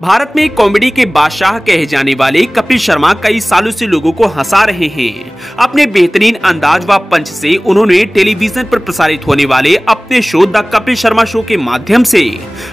भारत में कॉमेडी के बादशाह कहे जाने वाले कपिल शर्मा कई सालों से लोगों को हंसा रहे हैं। अपने बेहतरीन अंदाज व पंच से उन्होंने टेलीविज़न पर प्रसारित होने वाले अपने show the Kapil Sharma show के माध्यम से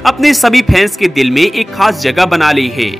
अपने सभी फैंस के दिल में एक खास जगह बना ली है।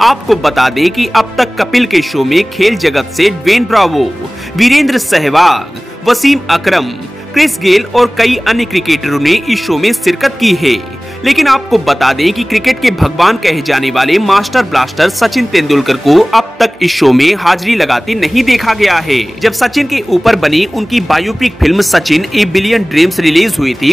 आपको बता दें कि अब तक कपिल के शो में खेल जगत से Dwayne Bravo, Virender Sehwag, Wasim Akram, Chris Gayle और कई अन्य क्रिकेटरों ने इस शो में शिरकत की है। लेकिन आपको बता दें कि क्रिकेट के भगवान कहे जाने वाले मास्टर ब्लास्टर सचिन तेंदुलकर को अब तक इस शो में हाजिरी लगाते नहीं देखा गया है। जब सचिन के ऊपर बनी उनकी biopic film Sachin a billion dreams release हुई थी,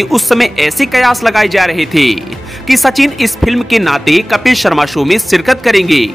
उस समय ऐसे कयास लगाए जा रहे थे कि सचिन इस फ़िल्म के नाते कपिल शर्मा शो में शिरकत करेंगे।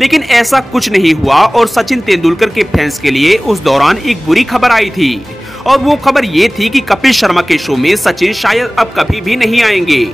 लेकिन ऐसा कुछ नहीं हुआ और सचिन तेंदुलकर के फैंस के लिए उस दौरान एक बुरी खबर आई थी। और वो खबर ये थी कि कपिल शर्मा के शो में सचिन शायद अब कभी भी नहीं आएँगे।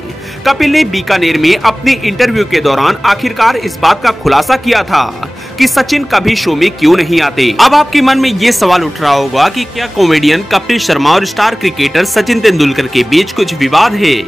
कपिल ने बीकानेर में अपने इंटरव्यू के दौरान आखिरकार इस बात का खुलासा किया था कि सचिन कभी शो में क्यों नहीं आते। अब आपके मन में ये सवाल उठ रहा होगा कि क्या कॉमेडियन कपिल शर्मा और स्टार क्रिकेटर सचिन तेंदुलकर के बीच कुछ विवाद है?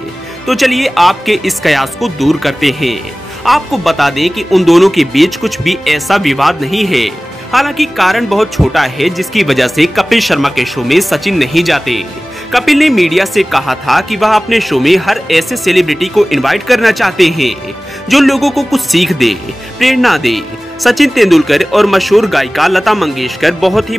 तो चलिए आपके इस कयास को दूर करते हैं। आपको बता दें कि उन दोनों के बीच कुछ भी ऐसा विवाद नहीं है। हालाँकि कारण बहुत छोटा है, जिसकी वजह से कपिल शर्मा के शो में सचिन नहीं जाते। कपिल ने मीडिया से कहा था कि वह अपने शो में हर ऐसे सेलिब्रिटी को इनवाइट करना चाहते हैं, जो लोगों को कुछ सीख दे, प्रेरणा दे। सचिन तेंदुलकर और मशहूर गायिका लता मंगेशकर बहुत ही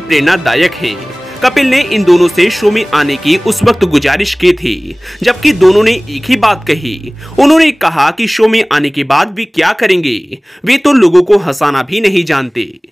प्रेरणादायक हैं। कपिल ने इन दोनों से शो में आने की उस वक्त गुजारिश की थी, जबकि दोनों ने एक ही बात कही। उन्होंने कहा कि शो में आने के बाद वे क्या करेंगे? वे तो लोगों को हंसाना भी नहीं जानते।